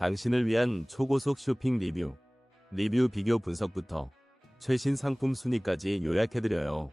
당신을 위한 초고속 쇼핑 리뷰, 리뷰 비교 분석부터 최신 상품 순위까지 요약해드려요.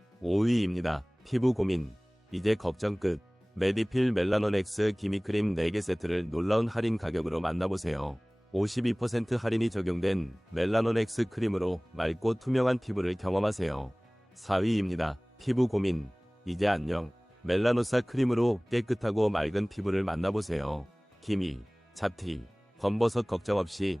5위입니다. 피부 고민, 이제 걱정 끝. 메디필 멜라논 X 기미크림 4개 세트를 놀라운 할인 가격으로 만나보세요. 52% 할인이 적용된 멜라논 X 크림으로 맑고 투명한 피부를 경험하세요. 4위입니다. 피부 고민, 이제 안녕. 멜라노사 크림으로 깨끗하고 맑은 피부를 만나보세요. 기미, 잡티, 검버섯 걱정 없이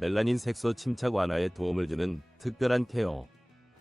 멜라닌 색소 침착 완화에 도움을 주는 특별한 케어.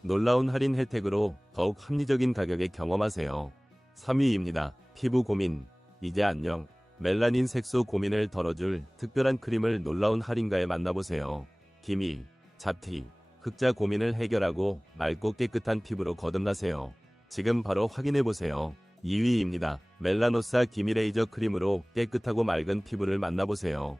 놀라운 할인 혜택으로 더욱 합리적인 가격에 경험하세요. 3위입니다. 피부 고민, 이제 안녕. 멜라닌 색소 고민을 덜어줄 특별한 크림을 놀라운 할인가에 만나보세요. 기미, 잡티, 흑자 고민을 해결하고 맑고 깨끗한 피부로 거듭나세요. 지금 바로 확인해보세요. 2위입니다. 멜라노사 기미레이저 크림으로 깨끗하고 맑은 피부를 만나보세요.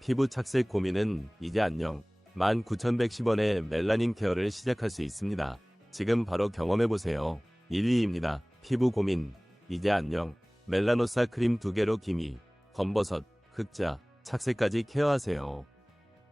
피부 착색 고민은 이제 안녕. 19,110원에 멜라닌 케어를 시작할 수 있습니다. 지금 바로 경험해보세요. 1위입니다. 피부 고민, 이제 안녕. 멜라노사 크림 2개로 기미, 검버섯, 흑자, 착색까지 케어하세요.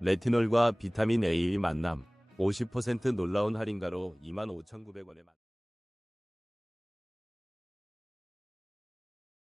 레티놀과 비타민 A 만남, 50% 놀라운 할인가로 25,900원에 만